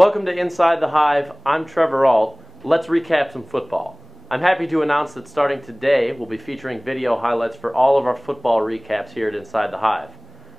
Welcome to Inside the Hive. I'm Trevor Ault. Let's recap some football. I'm happy to announce that starting today, we'll be featuring video highlights for all of our football recaps here at Inside the Hive.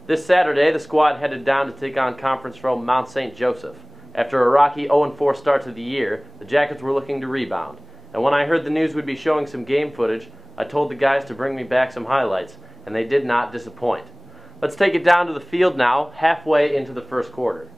This Saturday, the squad headed down to take on conference foe Mount St. Joseph. After a rocky 0-4 start to the year, the Jackets were looking to rebound. And when I heard the news we'd be showing some game footage, I told the guys to bring me back some highlights, and they did not disappoint. Let's take it down to the field now, halfway into the first quarter.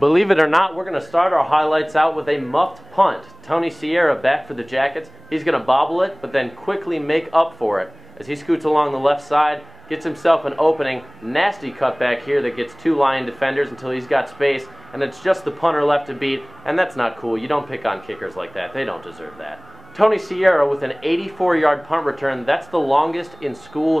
Believe it or not, we're going to start our highlights out with a muffed punt. Tony Sierra back for the Jackets. He's going to bobble it, but then quickly make up for it as he scoots along the left side, gets himself an opening. Nasty cutback here that gets two Lion defenders until he's got space, and it's just the punter left to beat, and that's not cool. You don't pick on kickers like that. They don't deserve that. Tony Sierra with an 84-yard punt return. That's the longest in school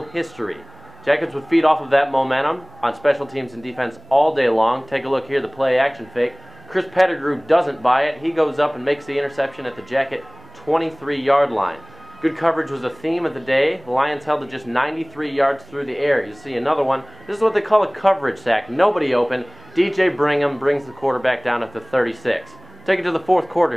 history. Jackets would feed off of that momentum on special teams and defense all day long. Take a look here, the play action fake. Chris Pettigrew doesn't buy it. He goes up and makes the interception at the Jacket 23-yard line. Good coverage was a theme of the day. The Lions held to just 93 yards through the air. You see another one. This is what they call a coverage sack. Nobody open. DJ Brigham brings the quarterback down at the 36. Take it to the fourth quarter.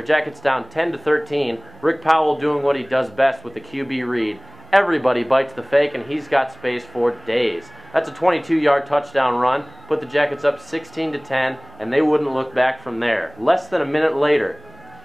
Jackets down 10 to 13. Rick Powell doing what he does best with the QB read. Everybody bites the fake, and he's got space for days. That's a 22-yard touchdown run. Put the Jackets up 16 to 10, and they wouldn't look back from there. Less than a minute later,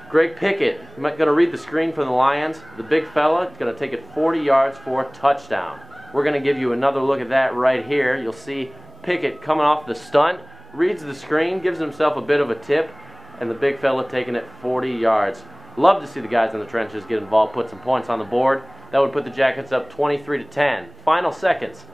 Greg Pickett, going to read the screen for the Lions. The big fella is going to take it 40 yards for a touchdown. We're going to give you another look at that right here. You'll see Pickett coming off the stunt, reads the screen, gives himself a bit of a tip, and the big fella taking it 40 yards. Love to see the guys in the trenches get involved, put some points on the board. That would put the Jackets up 23 to 10. Final seconds.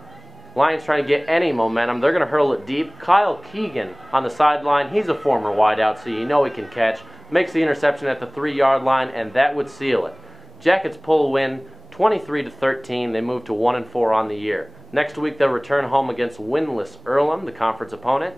Lions trying to get any momentum. They're going to hurl it deep. Kyle Keegan on the sideline. He's a former wideout, so you know he can catch. Makes the interception at the three-yard line, and that would seal it. Jackets pull a win 23 to 13. They move to 1 and 4 on the year. Next week they'll return home against winless Earlham, the conference opponent.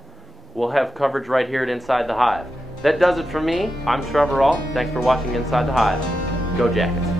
We'll have coverage right here at Inside the Hive. That does it for me. I'm Trevor Ault. Thanks for watching Inside the Hive. Go Jackets.